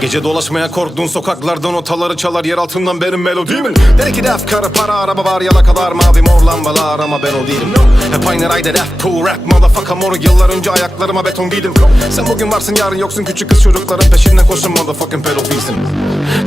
Gece dolaşmaya korktuğun sokaklardan otaları çalar yer altından benim melodimin Der ki def karı para araba var yalakalar mavi mor lambalar ama ben o değilim. Hep aynı rayda def cool rap motherfucker moru yıllar önce ayaklarıma beton giydim. Sen bugün varsın yarın yoksun küçük kız çocukların peşinden koşun motherfucking pedofilsin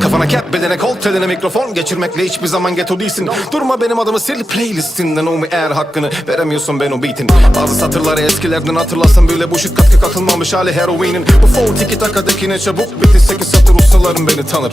Kafana cap bedene kol teline mikrofon geçirmekle hiçbir zaman ghetto değilsin. Durma benim adımı sil playlistinden o mu eğer hakkını veremiyorsun ben o beatin. Bazı satırları eskilerden hatırlasın böyle bu shit katkı katılmamış hali heroinin. Bu flow tiki takadakine çabuk bitti sekiz satır ustalarım beni tanır.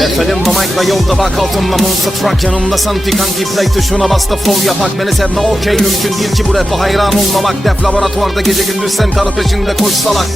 Efendim mic'la yolda bak altımda monster truck yanımda santi kanki play tuşuna bas da flow yapak. Beni sevme okey mümkün değil ki bu rap'e hayran olmamak. Def laboratuvarda gece gündüz sen karı peşinde koş salak.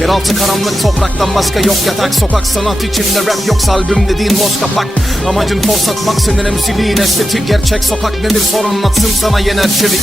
Yeraltı karanlık topraktan başka yok yatak Sokak sanat içinde rap yoksa albüm dediğin boş kapak. Amacın force atmak senin MC'liğin estetik Gerçek sokak nedir sor anlatsın sana yener çevik.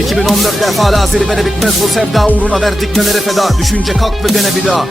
2014 defa zirvede bitmez bu sevda uğruna verdik neleri feda? Düşünce kalk ve dene bir daha.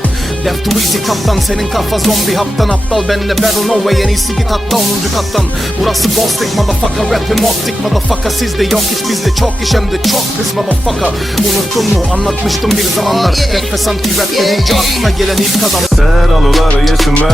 Left to easy kaptan senin kafa zombi haptan aptal. Benle battle no way en iyisi git atla 10. kattan. Burası Bostik motherfucker rap'i mostik motherfucker? Sizde yok hiç bizde çok iş hem de çok pis motherfucker. Unuttun mu? Anlatmıştım bir zamanlar. Rap ve santi rap denince aklına gelen ilk adam. Seralıları yeşime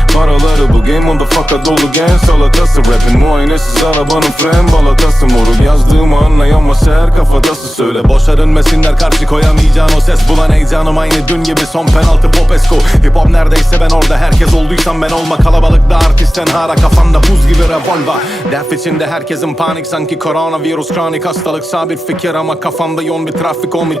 Paraları bu game motherfucker dolu gen salatası. Rapin muayenesiz arabanın fren balatası. Moru yazdığımı anlayamaz her kafadası. Söyle boşa dönmesinler karşı koyamayacağın o ses. Bulan heyecanım aynı dün gibi son penaltı popesko Hip hop neredeyse ben orada herkes olduysam ben olma. Kalabalıkta artistten hara kafanda buz gibi revolver. Def içinde herkesin panik sanki koronavirüs kronik hastalık sabit fikir ama kafamda yoğun bir trafik on bir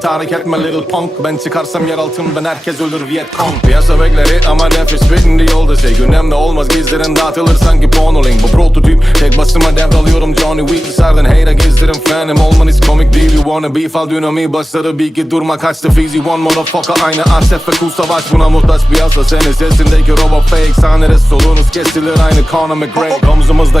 tahrik etme little punk? Ben çıkarsam yer altından herkes ölür Vietcong Piyasa bekleri ama def is spitting the older şey Gündemde olmaz gizlerin dağıtılır sanki pornoling Bu prototip tek basıma devralıyorum Johnny Week Dışarıdan hater gezdiririm fanim olman komik değil. You wanna beef al dünami başları bir ki durma kaçtı fizi One motherfucker. Aynı Arsef ve Kul Savaş buna muhtaç piyasa Senin sesindeki robot fake sahnede solunuz kesilir aynı Conor McGregor. Omzumuzda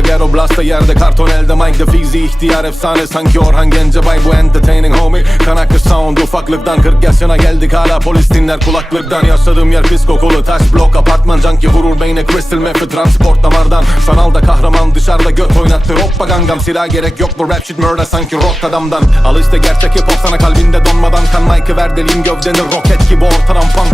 ghetto blasta yerde karton elde mic de fizi ihtiyar efsane sanki Orhan Gencebay bu entertaining homie. Kanaklı sound ufaklıktan 40 yaşına geldik hala polis dinler kulaklıktan. Yaşadığım yer pis kokulu taş blok apartman Canki vurur beyne crystal meth transport damardan. Sanalda kahraman dışarıda göt oynattı Roppagangam silah gerek yok bu rap shit murder sanki Rotterdam'dan Al işte gerçek hip hop sana kalbinde donmadan kan. Mic'ı ver deliyim gövdeni roket gibi ortadan punk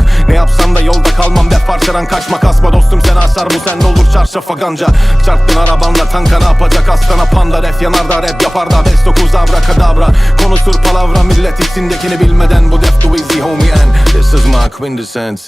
Ne yapsam da yolda kalmam def parçadan kaçma. Kasma dostum sen asar bu sende olur. Çarşafa ganca Çarptın arabanla tanka ne yapacak? Aslana panda ref yanar da rap yapar da 5-9 abra kadabra Konuşur palavra millet içindekini bilmeden. Bu def too easy homie and This is my quintessence